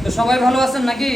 তো সবাই ভালো আছেন নাকি?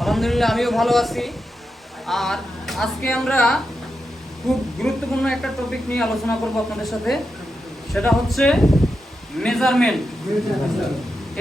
আলহামদুলিল্লাহ আমিও ভালো আছি। আর আজকে আমরা খুব গুরুত্বপূর্ণ একটা টপিক নিয়ে আলোচনা করব আপনাদের সাথে। সেটা হচ্ছে মেজারমেন্ট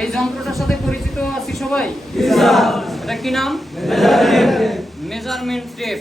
এই যন্ত্রটার সাথে পরিচিত আছি সবাই? এটা কি নাম? মেজারমেন্ট টেপ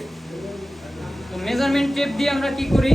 তো মেজারমেন্ট টেপ দিয়ে আমরা কি করি?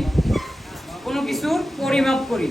কোনো কিছুর পরিমাপ করি।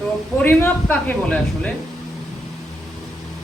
তো পরিমাপ কাকে বলে আসলে?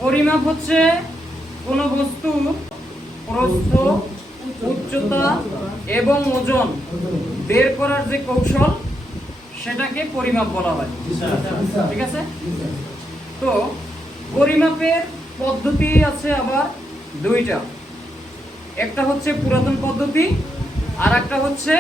পরিমাপ হচ্ছে কোনো বস্তু, প্রস্থ, উচ্চতা এবং ওজন বের করার যে কৌশল, সেটাকে পরিমাপ বলা হয়। ঠিক আছে? তো পরিমাপের পদ্ধতি আছে আবার দুইটা। একটা হচ্ছে পুরাতন পদ্ধতি আর একটা হচ্ছে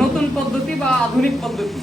নতুন পদ্ধতি বা আধুনিক পদ্ধতি।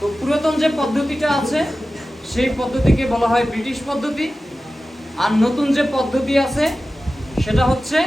তো পুরাতন যে পদ্ধতিটা আছে সেই পদ্ধতিকে বলা হয় ব্রিটিশ পদ্ধতি। আর নতুন যে পদ্ধতি আছে, সেটা হচ্ছে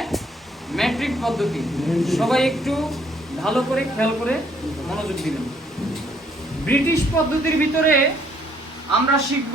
ম্যাট্রিক পদ্ধতি। সবাই একটু ভালো করে খেয়াল করে মনোযোগ দিবেন ব্রিটিশ পদ্ধতির ভিতরে আমরা শিখব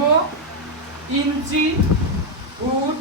ইঞ্চি, ফুট,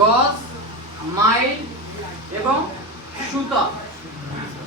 গজ, মাইল এবং সুতা,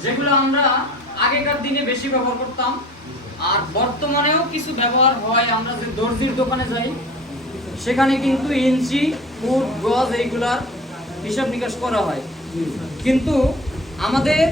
যেগুলো আমরা আগেকার দিনে বেশি ব্যবহার করতাম। আর বর্তমানেও কিছু ব্যবহার হয়, আমরা যে দর্জির দোকানে যাই, সেখানে কিন্তু ইঞ্চি, ফুট, গজ এইগুলার হিসাব নিকাশ করা হয়। কিন্তু আমাদের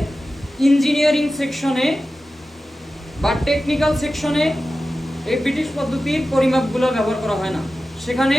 ইঞ্জিনিয়ারিং সেকশনে বা টেকনিক্যাল সেকশনে এই ব্রিটিশ পদ্ধতির পরিমাপগুলো ব্যবহার করা হয় না। সেখানে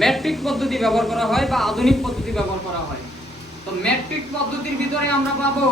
ম্যাট্রিক পদ্ধতি ব্যবহার করা হয় বা আধুনিক পদ্ধতি ব্যবহার করা হয়। তো ম্যাট্রিক পদ্ধতির ভিতরে আমরা পাবো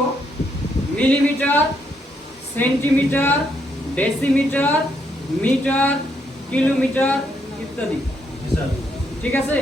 millimetre, centimetre decimetre metre kilometre ইত্যাদি। ঠিক আছে?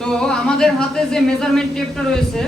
তো আমাদের হাতে যে মেজারমেন্ট টেপটা রয়েছে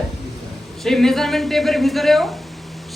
সেই মেজারমেন্ট টেপের ভিতরেও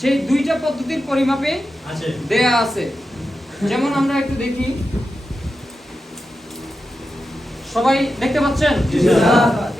সেই দুইটা পদ্ধতির পরিমাপে দেয়া আছে। যেমন আমরা একটু দেখি। সবাই দেখতে পাচ্ছেন?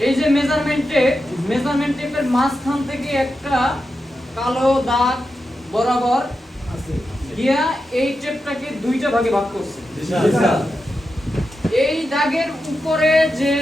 এই যে মেজারমেন্ট টেপ মেজারমেন্ট টেপের মাঝখান থেকে একটা কালো দাগ বরাবর গিয়া এই টেপটাকে দুইটা ভাগে ভাগ করছে। এই দাগের উপরে যে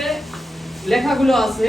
লেখাগুলো আছে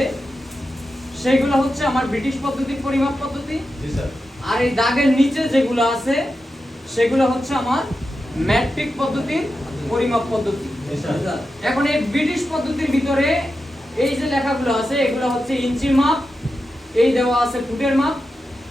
সেগুলো হচ্ছে আমার ব্রিটিশ পদ্ধতির পরিমাপ পদ্ধতি। আর এই দাগের নিচে যেগুলো আছে সেগুলো হচ্ছে আমার ম্যাট্রিক পদ্ধতির পরিমাপ পদ্ধতি। এখন এই ব্রিটিশ পদ্ধতির ভিতরে এই যে লেখাগুলো আছে এগুলো হচ্ছে ইঞ্চির মাপ এই দেওয়া আছে ফুটের মাপ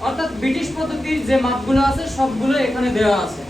অর্থাৎ ব্রিটিশ পদ্ধতির যে মাপগুলো আছে সবগুলো এখানে দেওয়া আছে।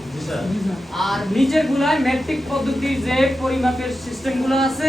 আর নিচের গুলায় ম্যাট্রিক পদ্ধতির যে পরিমাপের সিস্টেমগুলো আছে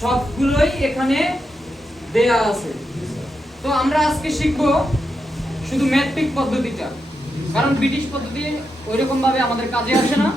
সবগুলোই এখানে দেয়া আছে। তো আমরা আজকে শিখব শুধু ম্যাট্রিক পদ্ধতিটা। কারণ ব্রিটিশ পদ্ধতি ওইরকম ভাবে আমাদের কাজে আসে না।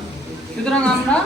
সুতরাং আমরা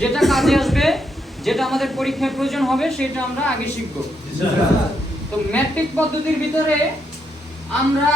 যেটা কাজে আসবে যেটা আমাদের পরীক্ষায় প্রয়োজন হবে সেটা আমরা আগে শিখব। তো ম্যাট্রিক পদ্ধতির ভিতরে আমরা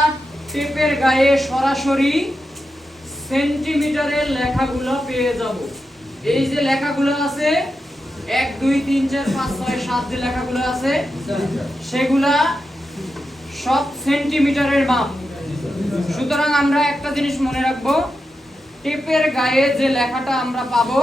টেপের গায়ে সরাসরি সেন্টিমিটারের লেখাগুলো পেয়ে যাব। এই যে লেখাগুলো আছে, এক, দুই, তিন, চার, পাঁচ, ছয়, সাত যে লেখাগুলো আছে, সেগুলা সব সেন্টিমিটারের মাপ। সুতরাং আমরা একটা জিনিস মনে রাখব, টেপের গায়ে যে লেখাটা আমরা পাবো,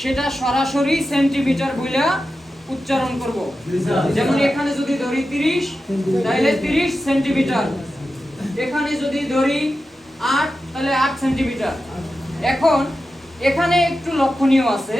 সেটা সরাসরি সেন্টিমিটার বইলা উচ্চারণ করব। যেমন এখানে যদি ধরি 30 তাহলে 30 সেন্টিমিটার। এখানে যদি ধরি 8 তাহলে 8 সেন্টিমিটার। এখন এখানে একটু লক্ষণীয় আছে।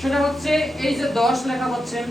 সেটা হচ্ছে এই যে 10 লেখা পাচ্ছেন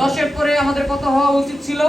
10 এর পরে আমাদের কত হওয়া উচিত ছিল?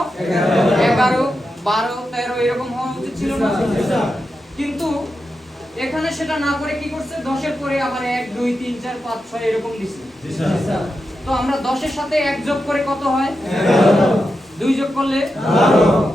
11 12 13 এরকম হওয়া উচিত ছিল না? কিন্তু এখানে সেটা না করে কি করছে? 10 এর পরে আবার 1 2 3 4 5 6 এরকম দিছে। তো আমরা দশের সাথে এক যোগ করে কত হয়? দুই যোগ করলে?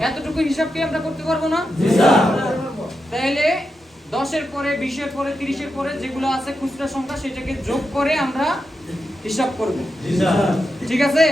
এতটুকু হিসাব কি আমরা করতে পারব না? তাহলে 10 এর পরে 20 এর পরে 30 এর পরে যেগুলো আছে খুচরা সংখ্যা, সেটাকে যোগ করে আমরা হিসাব করব। ঠিক আছে?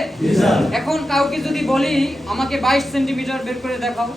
এখন কাউকে যদি বলি, আমাকে 22 সেন্টিমিটার বের করে দেখাও।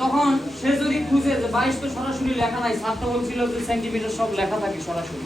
তখন সে যদি খুঁজে যে 22 তো সরাসরি লেখা নাই স্যার বলছিল যে সেন্টিমিটার সব লেখা থাকে সরাসরি।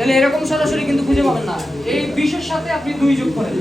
তাহলে এরকম সরাসরি কিন্তু খুঁজে পাবেন না। এই 20 এর সাথে আপনি দুই যোগ করেন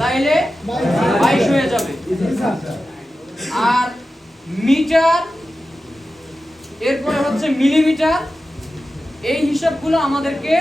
তাইলে 22 হয়ে যাবে। আর মিটার, এরপরে হচ্ছে মিলিমিটার, এই হিসাবগুলো আমাদেরকে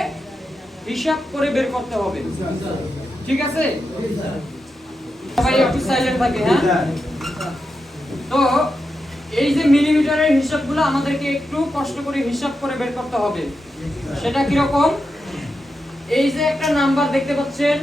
হিসাব করে বের করতে হবে। ঠিক আছে? সবাই একটু সাইলেন্ট থাকে হ্যাঁ? তো এই যে মিলিমিটারের হিসাবগুলো আমাদেরকে একটু কষ্ট করে হিসাব করে বের করতে হবে। সেটা কীরকম? এই যে একটা নাম্বার দেখতে পাচ্ছেন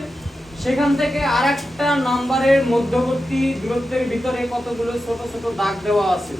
সেখান থেকে আর একটা নাম্বারের মধ্যবর্তী দূরত্বের ভিতরে কতগুলো ছোট ছোট দাগ দেওয়া আছে।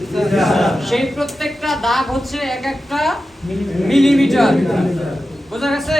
সেই প্রত্যেকটা দাগ হচ্ছে এক একটা মিলিমিটার। বোঝা গেছে?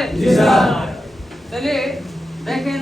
তাহলে দেখেন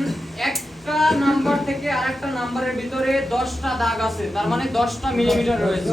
একটা নাম্বার থেকে আরেকটা নাম্বারের ভিতরে দশটা দাগ আছে। তার মানে দশটা মিলিমিটার রয়েছে।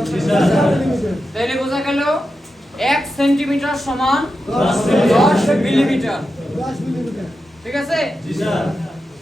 তাহলে বোঝা গেল এক সেন্টিমিটার সমান দশ মিলিমিটার ঠিক আছে?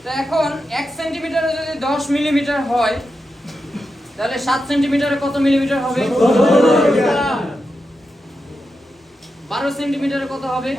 তো এখন এক সেন্টিমিটারে যদি দশ মিলিমিটার হয় তাহলে সাত সেন্টিমিটারে কত মিলিমিটার হবে? বারো সেন্টিমিটারে কত হবে?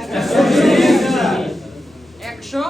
একশো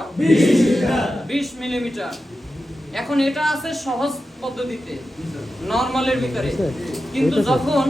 বিশ মিলিমিটার। এখন এটা আছে সহজ পদ্ধতিতে নর্মালের ভিতরে। কিন্তু যখন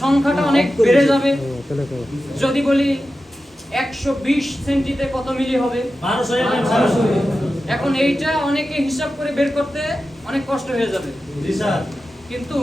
সংখ্যাটা অনেক বেড়ে যাবে যদি বলি একশো বিশ সেন্টিতে কত মিলি হবে? এখন এইটা অনেকে হিসাব করে বের করতে অনেক কষ্ট হয়ে যাবে। কিন্তু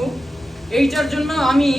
এইটার জন্য আমি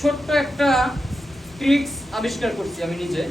ছোট্ট একটা ট্রিক্স আবিষ্কার করছি আমি নিজে।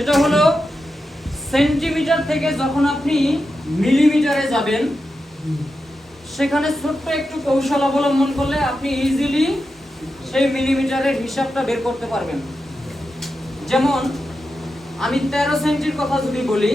সেটা হলো সেন্টিমিটার থেকে যখন আপনি মিলিমিটারে যাবেন, সেখানে ছোট্ট একটু কৌশল অবলম্বন করলে আপনি ইজিলি সেই মিলিমিটারের হিসাবটা বের করতে পারবেন। যেমন, আমি তেরো সেন্টির কথা যদি বলি,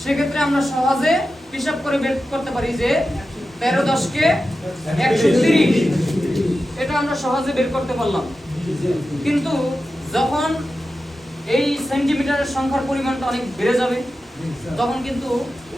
সেক্ষেত্রে আমরা সহজে হিসাব করে বের করতে পারি যে তেরো দশকে একশো তিরিশ। এটা আমরা সহজে বের করতে পারলাম। কিন্তু যখন এই সেন্টিমিটারের সংখ্যার পরিমাণটা অনেক বেড়ে যাবে। তখন কিন্তু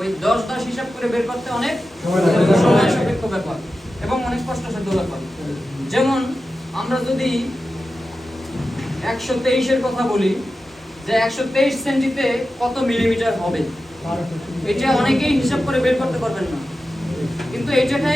ওই দশ দশ হিসাব করে বের করতে অনেক সময় সাপেক্ষ ব্যাপার এবং অনেক কষ্টসাধ্য ব্যাপার। যেমন আমরা যদি একশো তেইশের কথা বলি যে একশো তেইশ সেন্টিতে কত মিলিমিটার হবে? এটা অনেকেই হিসাব করে বের করতে পারবেন না। কিন্তু এইটাতে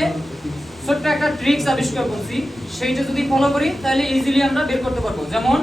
ছোট্ট একটা ট্রিক্স আবিষ্কার করছি সেইটা যদি ফলো করি তাহলে ইজিলি আমরা বের করতে পারব। যেমন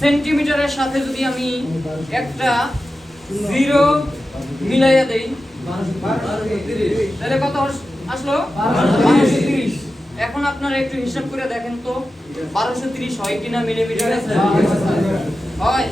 সেন্টিমিটারের সাথে যদি আমি একটা জিরো মিলাইয়া দেই তাহলে কত আসলো? বারোশো তিরিশ। এখন আপনারা একটু হিসাব করে দেখেন তো বারোশো তিরিশ হয় কিনা মিলিমিটারে? হয়।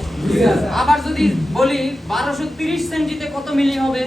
আবার যদি বলি বারোশো তিরিশ সেন্টিতে কত মিলি হবে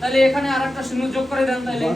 তাহলে এখানে আর একটা শূন্য যোগ করে দেন তাহলে।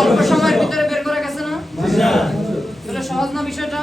অল্প সময়ের ভিতরে বের করে গেছে না। সহজ না বিষয়টা?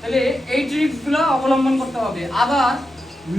তাহলে এই ট্রিক্সগুলো অবলম্বন করতে হবে। আবার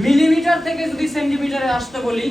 মিলিমিটার থেকে যদি সেন্টিমিটারে আসতে বলি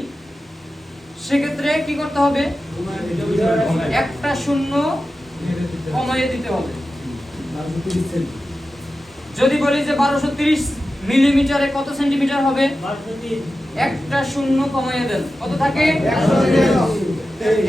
সেক্ষেত্রে কি করতে হবে? একটা শূন্য কমাইয়ে দিতে হবে। যদি বলি যে বারোশো তিরিশ মিলিমিটারে কত সেন্টিমিটার হবে? একটা শূন্য কমাইয়ে দেন। কত থাকে?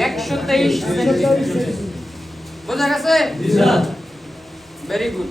একশো তেইশ। বোঝা গেছে? ভেরি গুড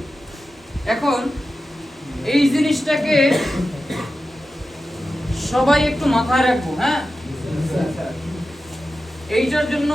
এখন এই জিনিসটাকে সবাই একটু মাথায় রাখব হ্যাঁ? এইটার জন্য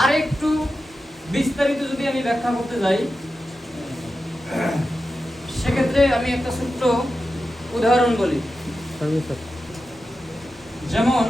আর একটু বিস্তারিত যদি আমি ব্যাখ্যা করতে যাই, সেক্ষেত্রে আমি একটা ছোট্ট উদাহরণ বলি। যেমন,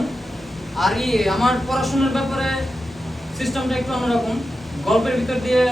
আর আমার পড়াশোনার ব্যাপারে সিস্টেমটা একটু অন্যরকম। গল্পের ভিতর দিয়ে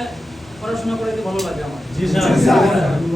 পড়াশোনা করে দিতে ভালো লাগে আমার।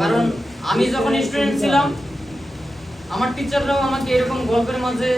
কারণ আমি যখন স্টুডেন্ট ছিলাম আমার টিচাররাও আমাকে এরকম গল্পের মাঝে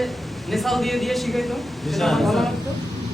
নেশাল দিয়ে দিয়ে শিখাইতো সেটা ভালো লাগতো।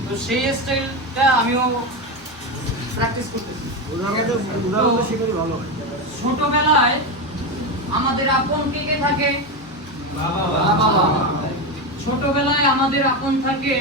তো সেই স্টাইলটা আমিও প্র্যাকটিস করতেছি। ছোটবেলায় আমাদের আপন কে কে থাকে? বাবা ছোটবেলায় আমাদের আপন থাকে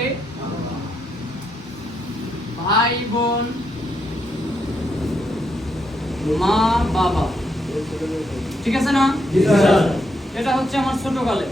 ভাই বোন। মা বাবা। ঠিক আছে না? এটা হচ্ছে আমার ছোটকালে।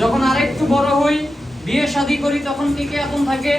যখন আরেকটু বড় হই বিয়ে শাদী করি তখন কি কে আপন থাকে?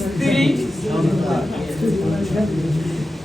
স্ত্রী।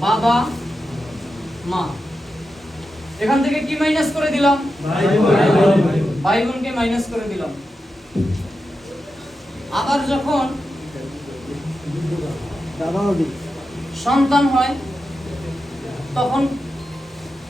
বাবা মা। এখান থেকে কি মাইনাস করে দিলাম? ভাই বোনকে মাইনাস করে দিলাম। আবার যখন সন্তান হয়, তখন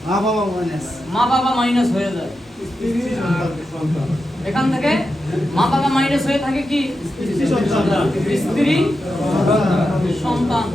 মা বাবা মাইনাস মা বাবা মাইনাস হয়ে যায়। এখান থেকে মা বাবা মাইনাস হয়ে থাকে কি? স্ত্রী, সন্তান।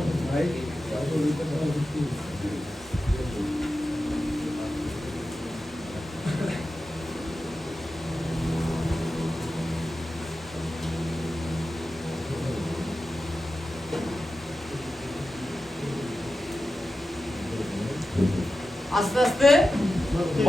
আস্তে আস্তে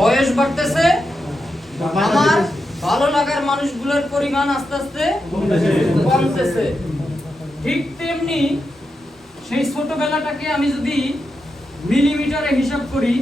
বয়স বাড়তেছে। আমার ভালো লাগার মানুষগুলোর পরিমাণ আস্তে আস্তে কমতেছে। ঠিক তেমনি সেই ছোটবেলাটাকে আমি যদি মিলিমিটারে হিসাব করি,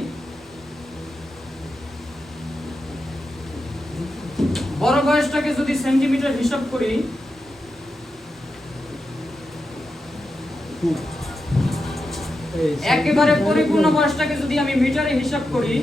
বড় বয়সটাকে যদি সেন্টিমিটার হিসাব করি একেবারে পরিপূর্ণ বয়সটাকে যদি আমি মিটারে হিসাব করি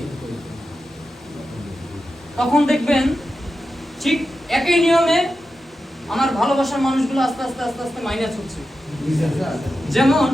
তখন দেখবেন ঠিক একই নিয়মে আমার ভালোবাসার মানুষগুলো আস্তে আস্তে আস্তে আস্তে মাইনাস হচ্ছে। যেমন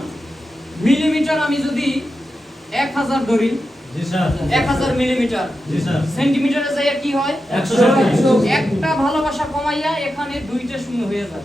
মিলিমিটার আমি যদি এক হাজার ধরি এক হাজার মিলিমিটার সেন্টিমিটারে যাইয়া কি হয়? একটা ভালোবাসা কমাইয়া এখানে দুইটা শূন্য হয়ে যায়।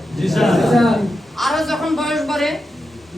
আরও যখন বয়স বাড়ে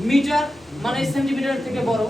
মিটার মানে সেন্টিমিটার থেকে বড়।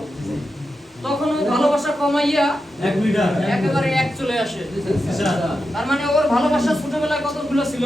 তখন ওই ভালোবাসা কমাইয়া এক মিটার একেবারে এক চলে আসে। তার মানে ওর ভালোবাসা ছোটবেলায় কতগুলো ছিল?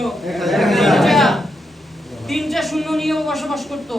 তিনটা। শূন্য নিয়েও বসবাস করতো।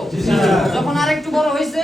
যখন আরেকটু বড় হয়েছে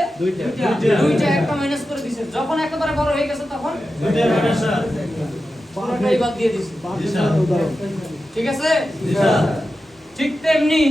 দুইটা। একটা মাইনাস করে দিছে। যখন একেবারে বড় হয়ে গেছে তখন পুরোটাই বাদ দিয়ে দিছে। ঠিক আছে? ঠিক তেমনি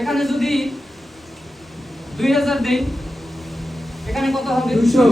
এখানে যদি দুই হাজার দেই এখানে কত হবে? দুইশো।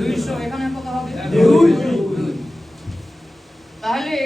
দুইশো। এখানে কত হবে? দুই। দুই। তাহলে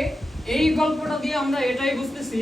এই গল্পটা দিয়ে আমরা এটাই বুঝতেছি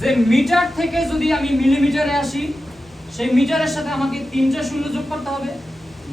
যে মিটার থেকে যদি আমি মিলিমিটারে আসি সেই মিটারের সাথে আমাকে তিনটা শূন্য যোগ করতে হবে।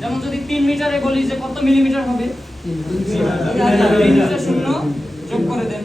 যেমন যদি তিন মিটারে বলি যে কত মিলিমিটার হবে? তিনটা শূন্য যোগ করে দেন।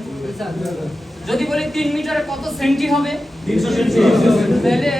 যদি বলি তিন মিটারে কত সেন্টি হবে? তাহলে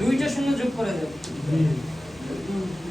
দুইটা শূন্য যোগ করে দেন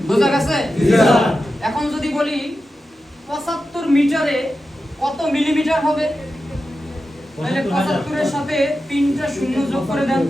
বোঝা গেছে? এখন যদি বলি পঁচাত্তর মিটারে কত মিলিমিটার হবে? তাহলে পঁচাত্তরের সাথে তিনটা শূন্য যোগ করে দেন।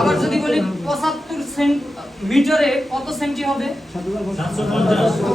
আবার যদি বলি পঁচাত্তর মিটারে কত সেন্টি হবে?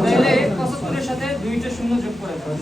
তাহলে পঁচাত্তরের সাথে দুইটা শূন্য যোগ করে দেন।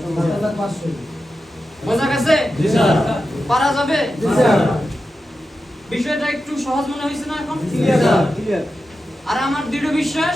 বোঝা গেছে? পারা যাবে? জি স্যার। বিষয়টা একটু সহজ মনে হয়েছে না এখন? আর আমার দৃঢ় বিশ্বাস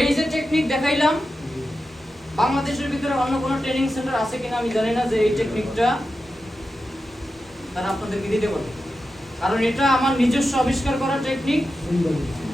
এই যে টেকনিক দেখাইলাম বাংলাদেশের ভিতরে অন্য কোনো ট্রেনিং সেন্টার আছে কিনা আমি জানি না যে এই টেকনিকটা তারা আপনাদেরকে দিতে পারে। কারণ এটা আমার নিজস্ব আবিষ্কার করা টেকনিক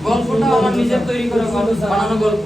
গল্পটা আমার নিজের তৈরি করা গল্প বানানো গল্প।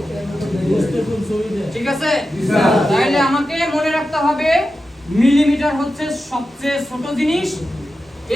ঠিক আছে। তাহলে আমাকে মনে রাখতে হবে মিলিমিটার হচ্ছে সবচেয়ে ছোট জিনিস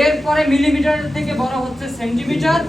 এরপরে মিলিমিটার থেকে বড় হচ্ছে সেন্টিমিটার।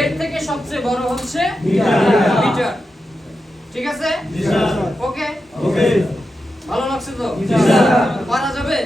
এর থেকে সবচেয়ে বড় হচ্ছে মিটার। ঠিক আছে? ওকে? ওকে। ভালো লাগছে তো? পারা যাবে?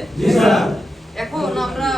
এখন আমরা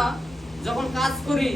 যখন কাজ করি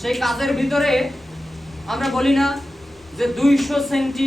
সেই কাজের ভিতরে আমরা বলি না যে দুইশো সেন্টি।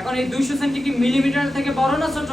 এখন এই দুইশো সেন্টি কি মিলিমিটার থেকে বড় না ছোট?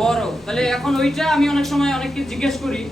বড়। তাহলে এখন ওইটা আমি অনেক সময় অনেককে জিজ্ঞেস করি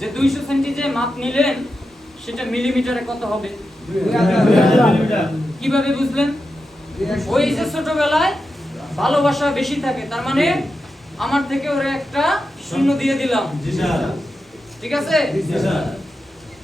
যে দুইশো সেন্টি যে মাপ নিলেন সেটা মিলিমিটারে কত হবে? কীভাবে বুঝলেন? ওই যে ছোটবেলায় ভালোবাসা বেশি থাকে তার মানে আমার থেকে ওরা একটা শূন্য দিয়ে দিলাম। ঠিক আছে?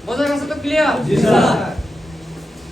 বোঝা গেছে তো ক্লিয়ার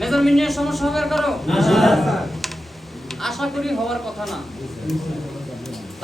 মেজারমেন্ট নিয়ে সমস্যা হবে কারও আশা করি হওয়ার কথা না।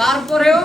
তারপরেও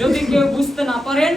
যদি কেউ বুঝতে না পারেন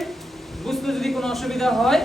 বুঝতে যদি কোনো অসুবিধা হয়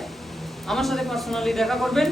আমার সাথে পার্সোনালি দেখা করবেন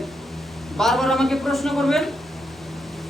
বারবার আমাকে প্রশ্ন করবেন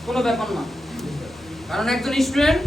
কোনো ব্যাপার না। কারণ একজন স্টুডেন্ট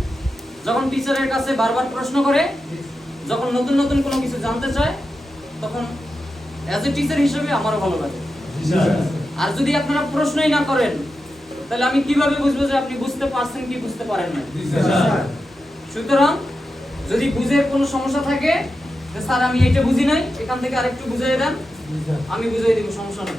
যখন টিচারের কাছে বারবার প্রশ্ন করে যখন নতুন নতুন কোনো কিছু জানতে চায় তখন অ্যাজ এ টিচার হিসেবে আমারও ভালো লাগে। আর যদি আপনারা প্রশ্নই না করেন তাহলে আমি কীভাবে বুঝব যে আপনি বুঝতে পারছেন কি বুঝতে পারেন না সুতরাং যদি বুঝে কোনো সমস্যা থাকে যে স্যার আমি এটা বুঝি নাই এখান থেকে আরেকটু বুঝিয়ে দেন। আমি বুঝিয়ে দিব সমস্যা নেই।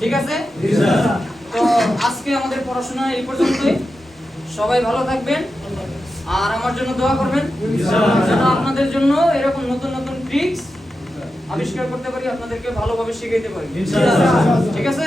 ঠিক আছে? তো আজকে আমাদের পড়াশোনা এই পর্যন্তই। সবাই ভালো থাকবেন আর আমার জন্য দোয়া করবেন যেন আপনাদের জন্য এরকম নতুন নতুন ট্রিক্স আবিষ্কার করতে পারি আপনাদেরকে ভালোভাবে শিখাইতে পারি। ঠিক আছে?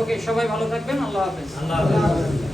ওকে সবাই ভালো থাকবেন। আল্লাহ হাফেজ। আল্লাহ হাফেজ।